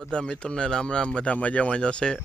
બધા મિત્રોને રામ રામ બધા મજામાં જશે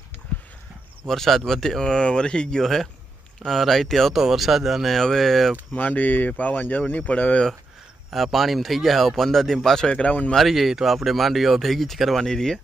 વરસાદ વધી વરસી ગયો છે. અ, આવતો વરસાદ અને હવે માંડવી પાવાની જરૂર નહીં પડે. હવે આ પાણીમાં થઈ જાય હવે પંદર દિન પાછો એક રાઉન્ડ મારી જઈએ તો આપણે માંડવી હવે ભેગી જ કરવાની રહીએ.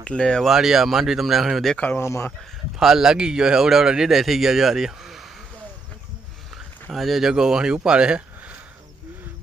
એટલે વાડિયા માંડવી તમને દેખાડવામાં ફાલ લાગી ગયો છે. અવડા અવડા થઈ ગયા જારી આજે જગો વણી ઉપાડે છે.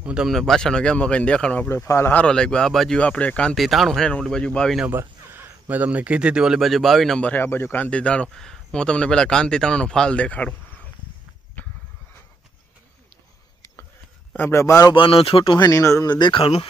હું તમને પાછળનો કેમ કહીને દેખાડું, આપણે ફાલ સારો લાગ્યો. આ બાજુ આપણે કાંતિ તાણું છે ને ઓલી બાજુ બાવી નંબર. મેં તમને કીધી હતી ઓલી બાજુ બાવી નંબર છે, આ બાજુ કાંતિ તાણું. હું તમને પેલા કાંતિ તાણુંનો ફાલ દેખાડું. આપણે બારોબારનું છોટું હોય ને એનો તમને દેખાડું.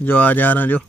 જો આ જારા જો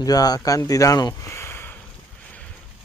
જો આ કાંતિ રાણો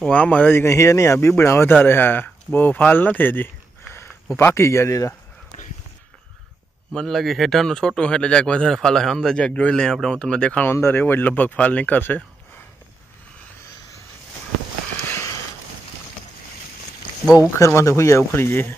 ઓ આમાં હજી કંઈ હે નહીં આ બીબડા વધારે હા બહુ ફાલ નથી હજી હું પાકી ગયા દીધા મને લાગે હેઠળનું છોટું એટલે જ્યાંક વધારે ફાલ હશે અંદર જ્યાંક જોઈ લઈએ આપણે હું તમને દેખાડું અંદર એવો જ લગભગ ફાલ નીકળશે બહુ ઉખેરમાંથી હોઈ જાય ઉખડી જાય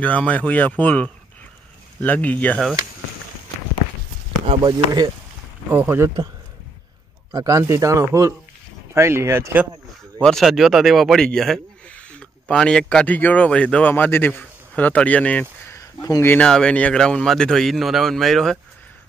જો આમાં હુયા ફૂલ લાગી ગયા હવે. આ બાજુ છે. ઓહો, જોતો. આ કાંતિ તાણો ફૂલ ફાઈલી છે આજ કે વરસાદ જોતા તેવા પડી ગયા હે પાણી એક કાઢી ગયો પછી દવા માદી દીધી રતડિયાની ફૂંગી ના આવે એની એક રાઉન્ડ મારી દીધો, ઈદનો રાઉન્ડ માર્યો હે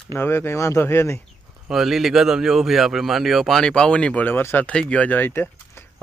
ને હવે કંઈ વાંધો છે નહીં. હવે લીલી કદમ જો ઊભી આપણે માંડવી પાણી પાવું નહીં પડે. વરસાદ થઈ ગયો આજે રાતે.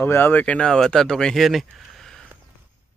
હવે આવે કે ના આવે અત્યારે તો કંઈ છે નહીં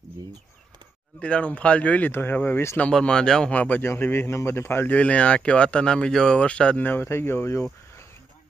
શાંતિરાણું ફાલ જોઈ લીધો છે હવે વીસ નંબરમાં જાઉં હું આ બાજુ અહીંથી વીસ નંબરની ફાલ જોઈ લઈએ આ કે વાતાનામી જો વરસાદ ને હવે થઈ ગયો જો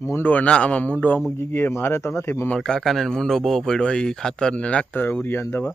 મુંડો ના આમાં મુંડો અમુક જગ્યાએ મારે તો નથી પણ મારા કાકાને મુંડો બહુ પડ્યો એ ખાતર ને નાખતા ઉરિયા દવા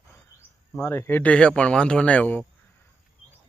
મારે હેઠે છે પણ વાંધો નહીં આવ્યો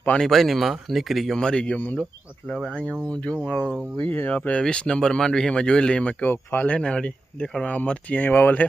પાણી પાણીમાં નીકળી ગયો મરી ગયો મુંડો એટલે હવે અહીંયા હું જોઉં હવે વી- આપણે વીસ નંબર માંડવી એમાં જોઈ લઈએ એમાં કેવો ફાલ છે ને હળી દેખાડવા આ મરચી અહીં વાવલ છે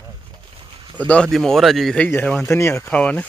દસ દીમાં ઓરા જેવી થઈ જાય વાંધો નહીં આવે ખાવાને.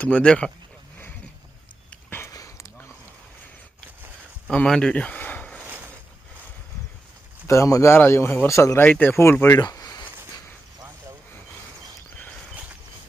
તમને દેખા. આ માંડવી તો આમાં ગારા જેવું છે. વરસાદ રાઈતે ફૂલ પડ્યો.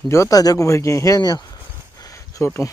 જોતા જગુભાઈ ક્યાંય હે ને છોટું.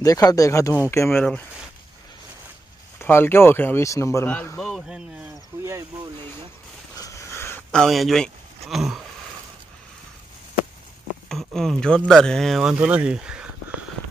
દેખાડ દેખાતું હું કેમેરા ફાલ કેવો છે વીસ નંબરમાં? બહુ છે ને બહુ લઈ ગયો. જોઈ. જોરદાર હે વાંધો નથી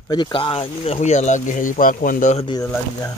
હજી કા હુયા લાગી હજી પાકવાની દસ દીધા લાગી જાય